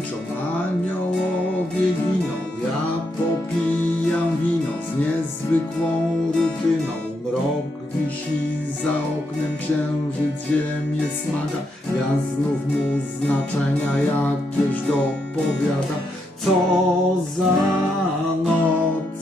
tańczą, aniołowie giną, ja popijam wino z niezwykłą rutyną. Mrok wisi za oknem, księżyc ziemię smaga, ja znów mu znaczenia jakieś dopowiada. Co za noc,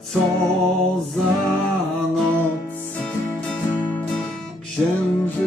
co za noc. Księżyc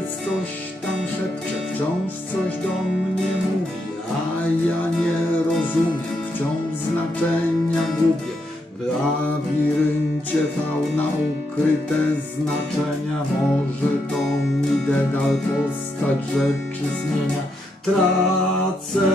wciąż znaczenia gubię. W labiryncie fauna ukryte znaczenia, może to mi dedal postać rzeczy zmienia. Tracę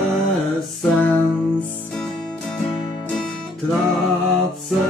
sens, tracę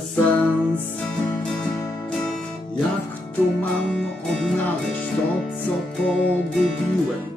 sens. Jak tu mam odnaleźć to, co pogubiłem?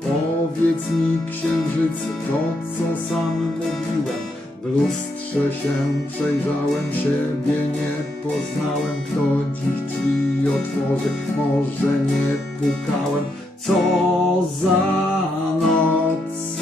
Powiedz mi, księżycu, to, co sam mówiłem. W lustrze się przejrzałem, siebie nie poznałem. Kto dziś drzwi otworzy? Może nie pukałem. Co za noc?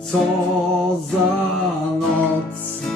Co za noc?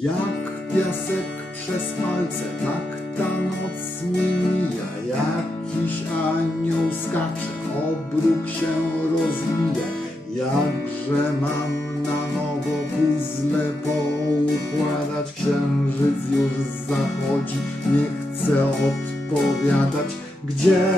Jak piasek przez palce, tak ta noc mi mija. Jakiś anioł skacze, obróg się rozwija. Jakże mam na nowo puzzle poukładać. Księżyc już zachodzi, nie chcę odpowiadać. Gdzie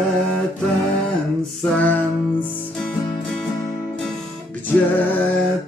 ten sens? Gdzie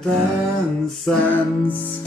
ten sens?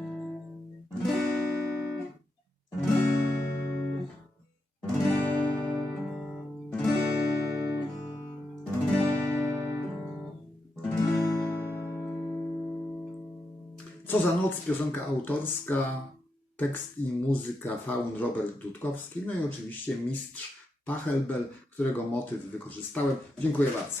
Co za noc, piosenka autorska, tekst i muzyka faun Robert Dudkowski, no i oczywiście mistrz Pachelbel, którego motyw wykorzystałem. Dziękuję bardzo.